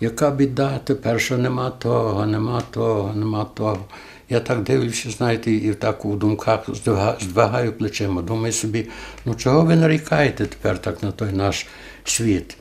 Яка біда тепер, що нема того, нема того, нема того. Я так дивлюся, знаєте, і так у думках здвига- здвигаю плечима. Думаю собі, ну чого ви нарікаєте тепер так на той наш світ?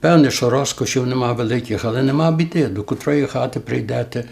Певне, що розкошів нема великих, але нема біди, до котрої хати прийдете,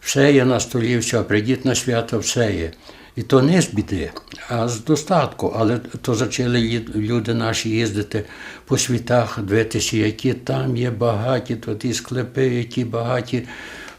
все є на столі, все, прийдіть на свято, все є. І то не з біди, а з достатку. Але то зачали лі- люди наші їздити по світах, дивитися, які там є багаті, то ті склепи, які багаті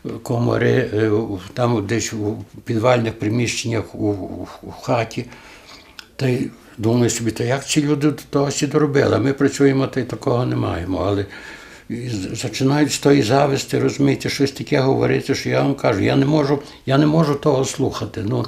е, комори, е, там десь у підвальних приміщеннях у, у, хаті. Та й думаю собі, та як ці люди до того всі доробили? Ми працюємо, та й такого не маємо. Але починають з тої зависти, розумієте, щось таке говорити, що я вам кажу, я не можу, я не можу того слухати. Ну,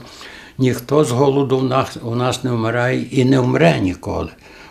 ніхто з голоду в нас, у нас не вмирає і не вмре ніколи.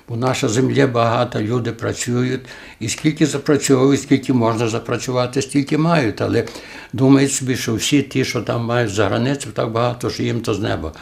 Бо наша земля багата, люди працюють, і скільки запрацьовують, скільки можна запрацювати, стільки мають. Але думають собі, що всі ті, що там мають за границю, так багато, що їм то з неба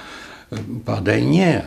е, падає. Ні.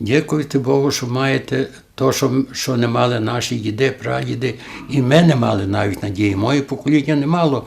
Дякуйте Богу, що маєте то, що, що не мали наші діди, прадіди, і ми не мали навіть надії. Моє покоління не мало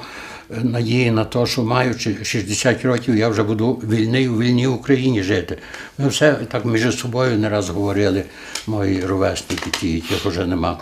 надії на те, що маючи 60 років, я вже буду вільний у вільній Україні жити. Ми все так між собою не раз говорили, мої ровесники, ті, яких вже нема.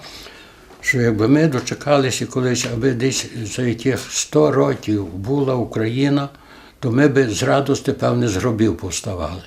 Що якби ми дочекалися колись, аби десь за яких 100 років була Україна, то ми би з радости, певне, з гробів повставали.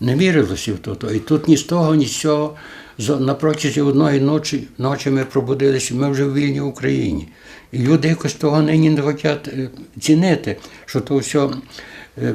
Не вірилося в то. І тут ні з того, ні з цього. На протязі одної ночі, ночі ми пробудилися, ми вже в вільній Україні. І люди якось того нині не хочуть е, цінити, що то все е,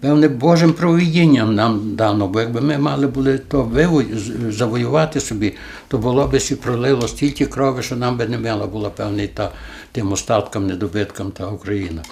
певне Божим провидінням нам дано, бо якби ми мали були то виво- завоювати собі, то було б і пролило стільки крові, що нам би не мала була певний та тим остаткам, недобиткам та Україна.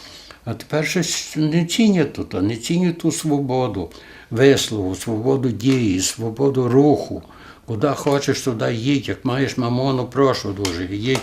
А тепер щось не цінять тут, не цінять ту свободу вислову, свободу дії, свободу руху. Куди хочеш, туди їдь. Як маєш мамону, прошу дуже, їдь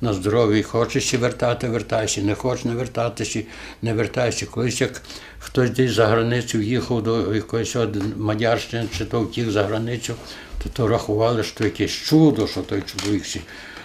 на здоров'я. Хочеш ще вертати, вертайся. Не хочеш не вертатися, не вертайся. Колись як хтось десь за границю їхав до якоїсь Мадярщини, чи то втік за границю, то, то рахували, що якесь чудо, що той чоловік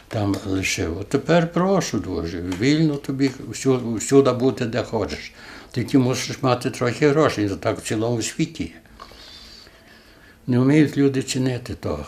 там лишив. От тепер прошу дуже, вільно тобі всюди, бути, де хочеш. Тільки мусиш мати трохи грошей, так в цілому світі. Не вміють люди цінити того.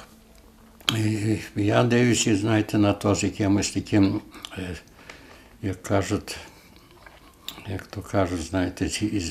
Я дивлюся, знаєте, на то з якимось таким, е, як кажуть, як то кажуть, знаєте,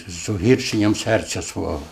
з огірченням серця свого.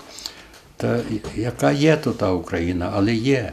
Та яка є тут та Україна, але є.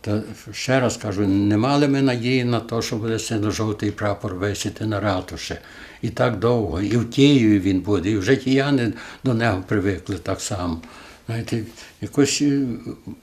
Та ще раз кажу, не мали ми надії на те, що буде синьо-жовтий прапор висіти на ратуші. І так довго. І в Києві він буде, і вже кияни до нього привикли так само. Знаєте, якось е,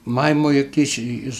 маємо якісь е,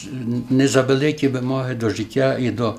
незавеликі вимоги до життя і до,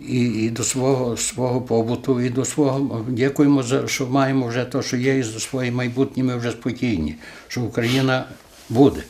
і, і до свого, свого побуту, і до свого. Дякуємо, за, що маємо вже те, що є, і за своє майбутнє ми вже спокійні, що Україна буде.